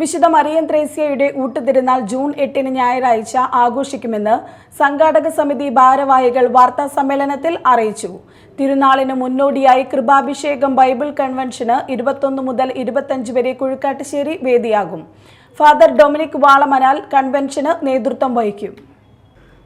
വിശുദ്ധ മറിയം ത്രേസ്യയുടെ ഊട്ടുതിരുന്നാൾ ജൂൺ എട്ടിന് ഞായറാഴ്ച ആഘോഷിക്കുമെന്ന് സംഘാടക സമിതി ഭാരവാഹികൾ വാർത്താ സമ്മേളനത്തിൽ അറിയിച്ചു. തിരുനാളിന് മുന്നോടിയായി കൃപാഭിഷേകം ബൈബിൾ കൺവെൻഷന് ഇരുപത്തൊന്ന് മുതൽ ഇരുപത്തഞ്ച് വരെ കുഴിക്കാട്ടുശ്ശേരി വേദിയാകും. ഫാദർ ഡൊമിനിക് വാളമനാൽ കൺവെൻഷന് നേതൃത്വം വഹിക്കും.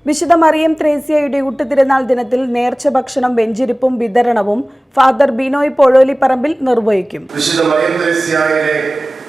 വിശുദ്ധ മറിയം ത്രേസ്യയുടെ ഊട്ടുതിരുനാൾ ദിനത്തിൽ നേർച്ച ഭക്ഷണം വെഞ്ചിരിപ്പും വിതരണവും ഫാദർ ബിനോയ് പൊഴോലിപ്പറമ്പിൽ നിർവഹിക്കും. മറിയം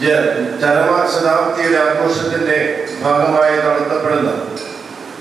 ചരമശതാബ്ദിയുടെ ആഘോഷത്തിന്റെ ഭാഗമായി നടത്തപ്പെടുന്ന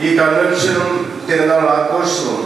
ഈ കൺവെൻഷനും തിരുനാൾ ആഘോഷവും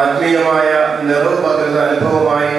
ആത്മീയമായ നിറവ് പകരുന്ന അനുഭവമായി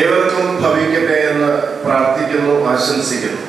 ഏവർക്കും ഭവിക്കട്ടെ എന്ന് പ്രാർത്ഥിക്കുന്നു ആശംസിക്കുന്നു.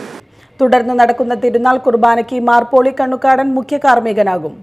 തുടർന്ന് നടക്കുന്ന തിരുനാൾ കുർബാനയ്ക്ക് മാർപ്പോളി കണ്ണുക്കാടൻ മുഖ്യ കാർമ്മികനാകും.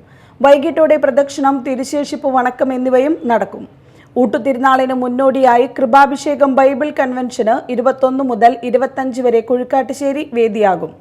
വൈകിട്ടോടെ പ്രദക്ഷിണം തിരുശേഷിപ്പ് വണക്കം എന്നിവയും നടക്കും. ഊട്ടുതിരുനാളിന് മുന്നോടിയായി കൃപാഭിഷേകം ബൈബിൾ കൺവെൻഷന് ഇരുപത്തൊന്ന് മുതൽ ഇരുപത്തഞ്ച് വരെ കുഴിക്കാട്ടുശ്ശേരി വേദിയാകും.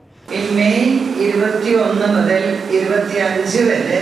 മെയ് ഇരുപത്തി ഒന്ന് മുതൽ ഇരുപത്തി അഞ്ച് വരെ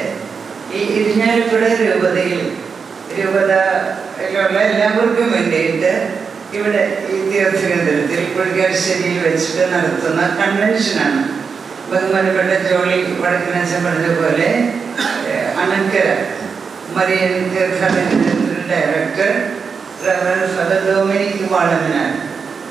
ഈ ഇരിഞ്ഞാലിപ്പുഴ രൂപതയിൽ രൂപതയിലുള്ള എല്ലാവർക്കും വേണ്ടിയിട്ട് ഇവിടെ ഈ തീർത്ഥകേന്ദ്രത്തിൽ കുഴിക്കാട്ടുശ്ശേരിയിൽ വെച്ചിട്ട് നടത്തുന്ന കൺവെൻഷനാണ്. ബഹുമാനപ്പെട്ട ജോളി വടക്കനച്ചൻ പറഞ്ഞതുപോലെ ഏഹ്, അനങ്കര മറിയൻ തീർത്ഥാടന ഡയറക്ടർ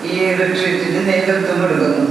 ഈ നേതൃത്വം കൊടുക്കുന്നു.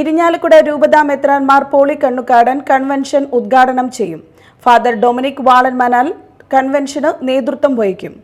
ഇരിഞ്ഞാലക്കുട രൂപതാ മെത്രാൻമാർ പോളി കണ്ണുകാടൻ കൺവെൻഷൻ ഉദ്ഘാടനം ചെയ്യും. ഫാദർ ഡൊമിനിക് വാളൻമനാൽ കൺവെൻഷന് നേതൃത്വം വഹിക്കും.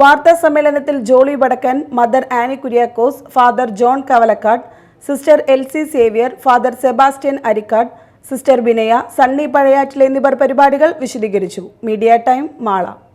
വാർത്താ സമ്മേളനത്തിൽ Jolly Vadakkan mother Annie Kuriakose father John Kavalakkad sister L C Xavier father Sebastian Arikkad sister Vinaya Sunny Pazhayattil എന്നിവർ പരിപാടികൾ വിശദീകരിച്ചു. Media time Mala.